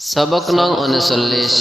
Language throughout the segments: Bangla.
সবক নং উনচল্লিশ।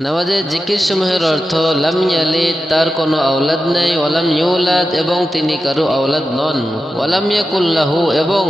নামাজের জিকির সমূহের অর্থ, লাম ইয়ালিদ, তার কোনো আওলাদ নেই, ওয়ালাম ইউলাদ, এবং তিনি কারও আওলাদ নন। ওয়ালাম ইয়াকুল্লাহু এবং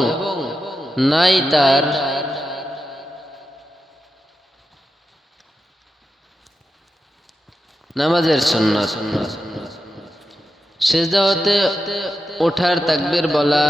নাই তার। নামাজের সুন্নত। সেজদা হতে ওঠার তাকবীর বলা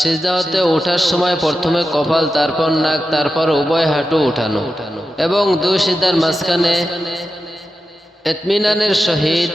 সেজদা হতে ওঠার সময় প্রথমে কপাল, তারপর নাক, তারপর উভয় হাঁটু উঠানো এবং দুই সিজদার মাঝখানে এতমিনানের সহিত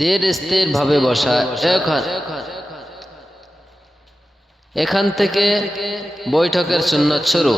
দের স্থির ভাবে বসা এখান এখান থেকে বৈঠকের সুন্নত শুরু।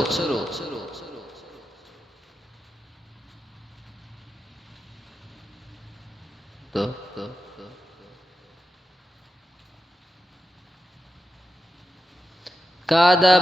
কাদা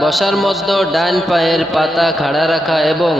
বসার মধ্যে ডান পায়ের পাতা খাড়া রাখা এবং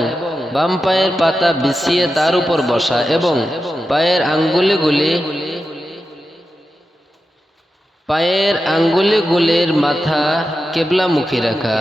বাম পায়ের পাতা বিছিয়ে তার উপর বসা এবং পায়ের আঙ্গুলিগুলি পায়ের আঙ্গুলিগুলির মাথা কেবলামুখী রাখা।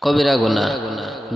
কবিরা গুণা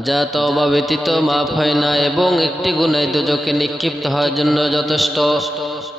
যা তবা ব্যতীত মাফ হয় না এবং একটি গুণায় দুজকে নিক্ষিপ্ত হওয়ার জন্য যথেষ্ট।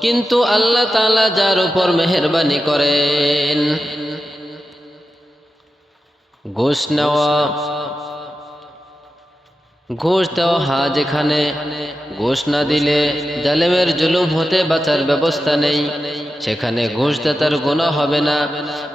কিন্তু আল্লাহ তাআলা যার উপর মেহরবানি করেন, ঘুষ নেওয়া, ঘুষ দেওয়া হা যেখানে ঘুষ না দিলে জালেমের জুলুম হতে বাঁচার ব্যবস্থা নেই। সেখানে ঘুষ দাতার গুণা হবে না,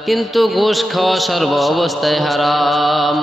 কিন্তু ঘুষ খাওয়া সর্ব অবস্থায় হারাম।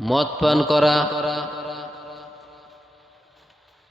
মদ পান করা,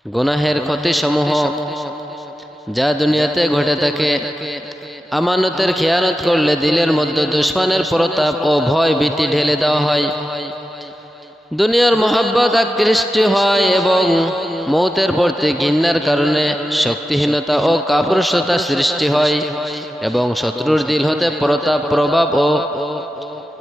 গুনাহের ক্ষতি সমূহ যা দুনিয়াতে ঘটে থাকে, আমানতের খেয়ানত করলে দিলের মধ্যে দুশ্মনের প্রতাপ ও ভয় ভীতি ঢেলে দেওয়া হয়। দুনিয়ার মহাব্বত আকৃষ্ট হয় এবং মৌতের প্রতি ঘৃণার কারণে শক্তিহীনতা ও কাপুরুষতা সৃষ্টি হয় এবং শত্রুর দিল হতে প্রতাপ, প্রভাব ও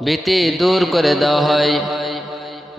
ভীতি দূর করে দেওয়া হয়।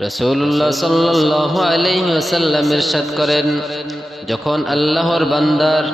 রসুল্লাহ সাল্লাহ আলহিহাসাল্লাম ইরশাদ করেন, যখন আল্লাহর বান্দার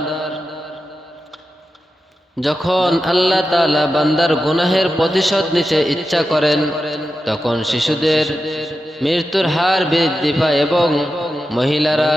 যখন আল্লাহ তালা বান্দার গুনাহের প্রতিশোধ নিতে ইচ্ছা করেন, তখন শিশুদের মৃত্যুর হার বৃদ্ধি পায় এবং মহিলারা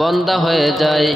বন্দা হয়ে যায়।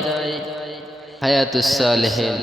হায়াতুসালহীন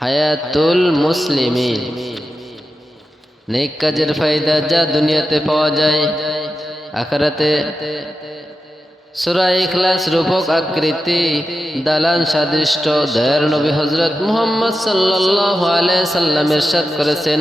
হায়াতুল মুসলিমিন। নেক কাজের ফায়দা যা দুনিয়াতে পাওয়া যায়। আখরাতে সুরা ইখলাস রূপক আকৃতি, দালান সাদৃষ্ট, দয়ার নবী হজরত মুহাম্মদ সাল্লাল্লাহু আলাইহি সাল্লাম ইরশাদ করেছেন,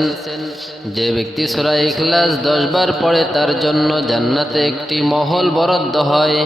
যে ব্যক্তি সুরা ইখলাস দশ বার পড়ে তার জন্য জান্নাতে একটি মহল বরাদ্দ হয়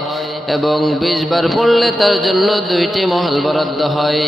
এবং বিশ বার পড়লে তার জন্য দুইটি মহল বরাদ্দ হয়।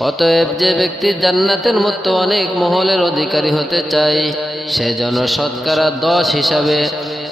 অতএব যে ব্যক্তি জান্নাতের মতো অনেক মহলের অধিকারী হতে চায়, সে যেন শতকরা দশ হিসাবে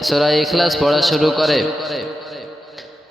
সুরা ইখলাস পড়া শুরু করে।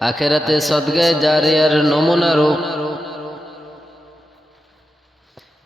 আখেরাতে সদগায় জারিয়ার নমুনা রূপ।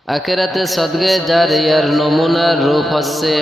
আখেরাতে সদগায় জারিয়ার নমুনার রূপ হচ্ছে,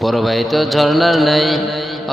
প্রবাহিত ঝর্ণার নাই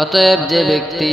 অতএব যে ব্যক্তি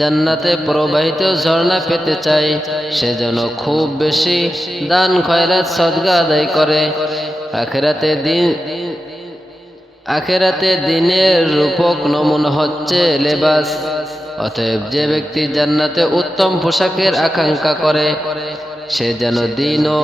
জান্নাতে প্রবাহিত ঝর্ণা পেতে চায়, সে যেন খুব বেশি দান, খয়রাত, সদগা আদায় করে। আখেরাতে দিন আখেরাতে দিনের রূপক নমুনা হচ্ছে লেবাস। অতএব যে ব্যক্তি জান্নাতে উত্তম পোশাকের আকাঙ্ক্ষা করে, সে যেন দিন ও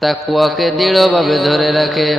তাকুয়াকে দৃঢ়ভাবে ধরে রাখে।